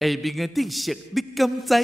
下面的知识你敢知？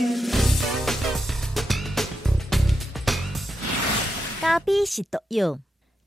咖啡是毒药。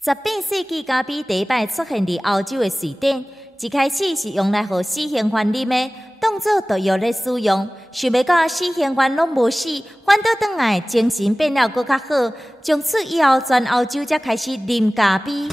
十八世纪咖啡第一摆出现伫欧洲的瑞典，一开始是用来和死刑犯啉的，当做毒药来使用。想要到死刑犯拢无死，反倒转来精神变了搁较好。从此以后，全欧洲才开始啉咖啡。